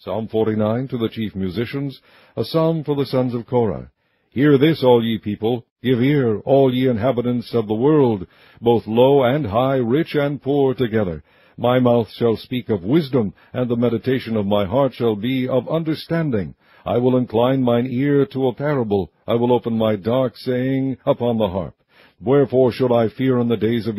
Psalm 49 to the chief musicians, a psalm for the sons of Korah. Hear this, all ye people, give ear, all ye inhabitants of the world, both low and high, rich and poor together. My mouth shall speak of wisdom, and the meditation of my heart shall be of understanding. I will incline mine ear to a parable, I will open my dark saying upon the harp. Wherefore should I fear in the days of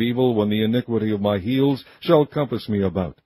evil, when the iniquity of my heels shall compass me about?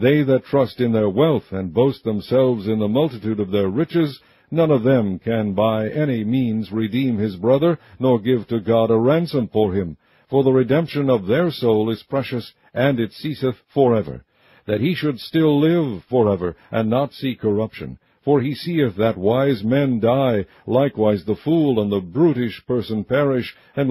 They that trust in their wealth, and boast themselves in the multitude of their riches, none of them can by any means redeem his brother, nor give to God a ransom for him. For the redemption of their soul is precious, and it ceaseth forever. That he should still live forever, and not see corruption. For he seeth that wise men die, likewise the fool and the brutish person perish, and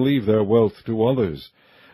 leave their wealth to others.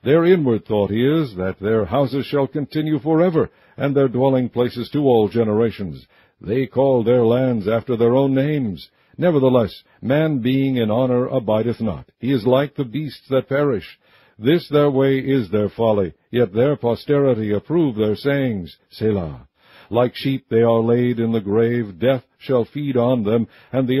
Their inward thought is, that their houses shall continue forever, and their dwelling places to all generations. They call their lands after their own names. Nevertheless, man being in honor abideth not. He is like the beasts that perish. This their way is their folly, yet their posterity approve their sayings. Selah. Like sheep they are laid in the grave, death shall feed on them, and the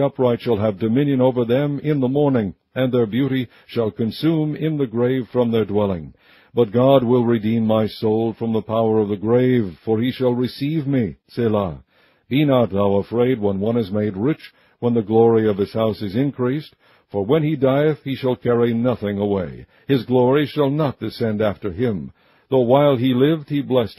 upright shall have dominion over them in the morning, and their beauty shall consume in the grave from their dwelling. But God will redeem my soul from the power of the grave, for he shall receive me. Selah. Be not thou afraid when one is made rich, when the glory of his house is increased, for when he dieth he shall carry nothing away. His glory shall not descend after him. Though while he lived he blessed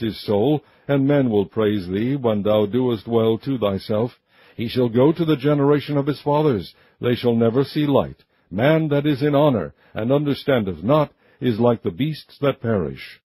his soul, and men will praise thee when thou doest well to thyself. He shall go to the generation of his fathers, they shall never see light. Man that is in honor, and understandeth not, is like the beasts that perish.